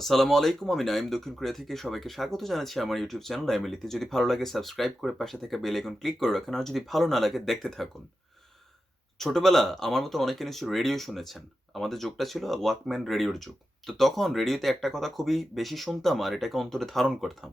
আসসালামু আলাইকুম, আমি নাইম দক্ষিণ কোরিয়া থেকে সবাইকে স্বাগত জানাচ্ছি আমার ইউটিউব চ্যানেল নাইমিলিতে যদি ভালো লাগে, সাবস্ক্রাইব করে পাশে থেকে বেল আইকন ক্লিক করে রাখেন, আর যদি ভালো না লাগে, দেখতে থাকুন। ছোটবেলা আমার মতো অনেকে নিশ্চয়ই রেডিও শুনেছেন। আমাদের যুগটা ছিল ওয়াকম্যান রেডিওর যুগ। তো তখন রেডিওতে একটা কথা খুবই বেশি শুনতাম আর এটাকে অন্তরে ধারণ করতাম।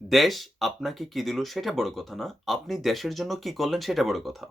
দেশ আপনাকে কি দিল সেটা বড় কথা না, আপনি দেশের জন্য কি করলেন সেটা বড় কথা।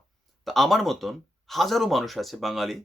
তো আমার মতন হাজারো মানুষ আছে, বাঙালি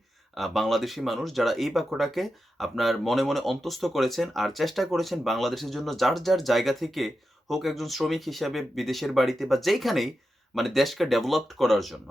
বাংলাদেশি মানুষ যারা এই বাক্যটাকে আপনার মনে মনে অন্তস্থ করেছেন আর চেষ্টা করেছেন বাংলাদেশের জন্য যার যার জায়গা থেকে হোক একজন শ্রমিক হিসাবে বিদেশের বাড়িতে বা যেখানেই মানে দেশকে ডেভেলপড করার জন্য।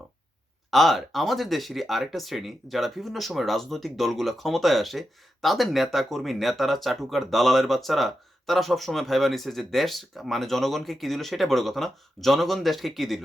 আর আমাদের দেশেরই আরেকটা শ্রেণি যারা বিভিন্ন সময় রাজনৈতিক দলগুলো ক্ষমতায় আসে, তাদের নেতা কর্মী নেতারা, চাটুকার, দালালের বাচ্চারা, তারা সব সময় ভাইবা নিছে যে দেশ মানে জনগণকে কি দিল সেটা বড় কথা না, জনগণ দেশকে কি দিল?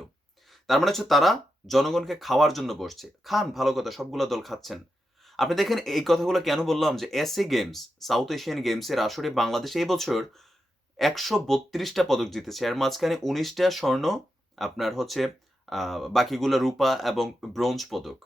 তার মানে হচ্ছে তারা জনগণকে খাওয়ার জন্য বসছে। খান, ভালো কথা, সবগুলো দল খাচ্ছেন। আপনি দেখেন, এই কথাগুলো কেন বললাম যে এসএ গেমস সাউথ এশিয়ান গেমসের আসরে বাংলাদেশ এই বছর একশো বত্রিশটা পদক জিতেছে। এর মাঝখানে উনিশটা স্বর্ণ, আপনার হচ্ছে বাকিগুলো রূপা এবং ব্রোঞ্জ পদক।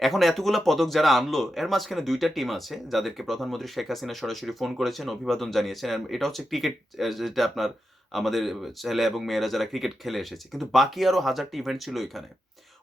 এখন এতগুলো পদক যারা আনলো, এর মাঝখানে দুইটা টিম আছে যাদেরকে প্রধানমন্ত্রী শেখ হাসিনা সরাসরি ফোন করেছেন, অভিবাদন জানিয়েছেন। এটা হচ্ছে ক্রিকেট যেটা আপনার আমাদের ছেলে এবং মেয়েরা যারা ক্রিকেট খেলে এসেছে। কিন্তু বাকি আরও হাজারটি ইভেন্ট ছিল ওইখানে।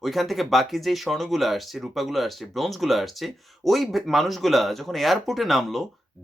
ওইখান থেকে বাকি যে স্বর্ণগুলো আসছে, রূপাগুলো আসছে ব্রোঞ্জগুলো আসছে, ওই মানুষগুলা যখন এয়ারপোর্টে নামলো,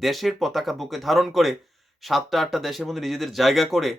দেশের পতাকা বুকে ধারণ করে সাতটা, আটটা দেশের মধ্যে নিজেদের জায়গা করে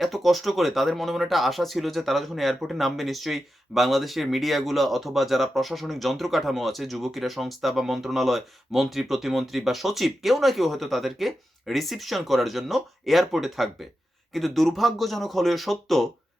এত কষ্ট করে তাদের মনে মনে একটা আশা ছিল যে তারা যখন এয়ারপোর্টে নামবে নিশ্চয়ই বাংলাদেশের মিডিয়াগুলো অথবা যারা প্রশাসনিক যন্ত্রকাঠামো আছে যুব ক্রীড়া সংস্থা বা মন্ত্রণালয়, মন্ত্রী, প্রতিমন্ত্রী বা সচিব, কেউ না কেউ হয়তো তাদেরকে রিসিপশন করার জন্য এয়ারপোর্টে থাকবে। কিন্তু দুর্ভাগ্যজনক হলেও সত্য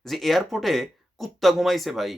যে এয়ারপোর্টে কুত্তা ঘুমাইছে ভাই।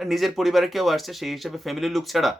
নিজের পরিবারে কেউ আসছে, সেই হিসেবে ফ্যামিলির লুক ছাড়া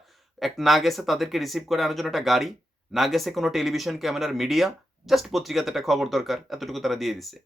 এক না গেছে তাদেরকে রিসিভ করে আনার জন্য একটা গাড়ি, না গেছে কোনো টেলিভিশন ক্যামেরার মিডিয়া জাস্ট পত্রিকাতে একটা খবর দরকার, এতটুকু তারা দিয়ে দিছে।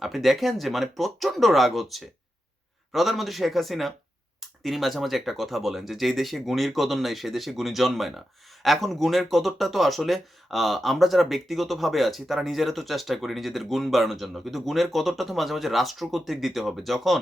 আপনি দেখেন যে মানে প্রচণ্ড রাগ হচ্ছে। প্রধানমন্ত্রী শেখ হাসিনা তিনি মাঝে মাঝে একটা কথা বলেন যে, যেই দেশে গুণীর কদর নাই, সে দেশে গুণী জন্মায় না। এখন গুণের কদরটা তো আসলে আমরা যারা ব্যক্তিগতভাবে আছি, তারা নিজেরা তো চেষ্টা করি নিজেদের গুণ বাড়ানোর জন্য। কিন্তু গুণের কদরটা তো মাঝে মাঝে রাষ্ট্র কর্তৃক দিতে হবে। যখন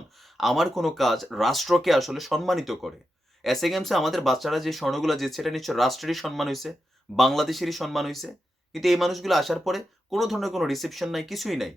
আমার কোনো কাজ রাষ্ট্রকে আসলে সম্মানিত করে এস এ গেমসে আমাদের বাচ্চারা যে স্বর্ণগুলো জিতছে, এটা নিশ্চয় রাষ্ট্রেরই সম্মান হয়েছে বাংলাদেশেরই সম্মান হয়েছে কিন্তু এই মানুষগুলো আসার পরে কোনো ধরনের কোনো রিসেপশন নাই, কিছুই নাই।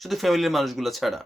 শুধু ফ্যামিলির মানুষগুলো ছাড়া।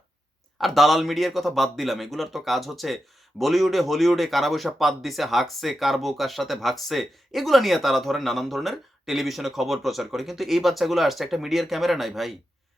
আর দালাল মিডিয়ার কথা বাদ দিলাম, এগুলোর তো কাজ হচ্ছে বলিউডে, হলিউডে কারা বৈশা পাত দিছে হাঁকছে কার বউ কার সাথে ভাগছে, এগুলো নিয়ে তারা ধরেন নানান ধরনের টেলিভিশনে খবর প্রচার করে। কিন্তু এই বাচ্চাগুলো আসছে, একটা মিডিয়ার ক্যামেরা নাই ভাই।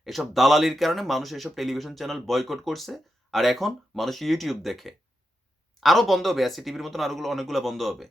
এসব দালালির কারণে মানুষ এসব টেলিভিশন চ্যানেল বয়কট করছে, আর এখন মানুষ ইউটিউব দেখে। আরও বন্ধ হবে এসি টিভির মতন আরোগুলো, অনেকগুলো বন্ধ হবে।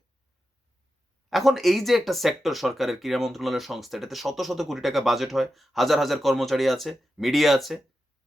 এখন এই যে একটা সেক্টর সরকারের, ক্রীড়া মন্ত্রণালয়ের সংস্থা, এটাতে শত শত কোটি টাকা বাজেট হয়, হাজার হাজার কর্মচারী আছে, মিডিয়া আছে,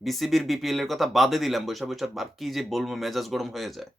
বিসিবির, বিপিএল এর কথা বাদে দিলাম বৈশা বৈশা আর কি যে বলব, মেজাজ গরম হয়ে যায়।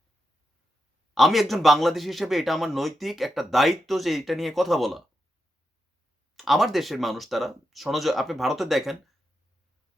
আমি একজন বাংলাদেশ হিসেবে এটা আমার নৈতিক একটা দায়িত্ব যে এটা নিয়ে কথা বলা। আমার দেশের মানুষ তারা, সনজ, আপনি ভারতে দেখেন,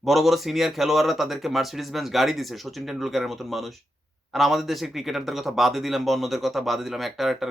বড় বড় সিনিয়র খেলোয়াড়রা তাদেরকে মার্সিডিজ বেঞ্চ গাড়ি দিছে, সচিন টেন্ডুলকারের মতন মানুষ। আর আমাদের দেশের ক্রিকেটারদের কথা বাদে দিলাম বা অন্যদের কথা বাদে দিলাম, একটা একটা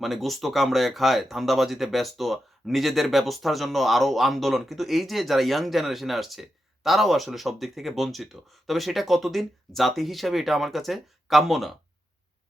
মানে গোস্ত কামড়ায় খায়, ধান্দাবাজিতে ব্যস্ত, নিজেদের ব্যবস্থার জন্য আরও আন্দোলন। কিন্তু এই যে যারা ইয়াং জেনারেশনে আসছে, তারাও আসলে সব দিক থেকে বঞ্চিত। তবে সেটা কতদিন? জাতি হিসাবে এটা আমার কাছে কাম্য না।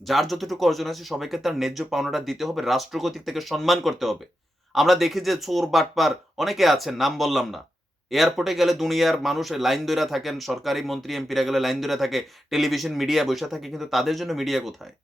যার যতটুকু অর্জন আছে সবাইকে তার ন্যায্য পাওনাটা দিতে হবে রাষ্ট্র কর্তৃক থেকে সম্মান করতে হবে। আমরা দেখি যে চোর, বাটপার অনেকে আছেন, নাম বললাম না। এয়ারপোর্টে গেলে দুনিয়ার মানুষ লাইন ধরে থাকেন, সরকারি মন্ত্রী, এমপিরা গেলে লাইন ধরে থাকে, টেলিভিশন মিডিয়া বসে থাকে, কিন্তু তাদের জন্য মিডিয়া কোথায়?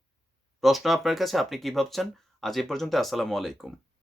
প্রশ্ন আপনার কাছে, আপনি কি ভাবছেন? আজ এ পর্যন্ত, আসসালামু আলাইকুম।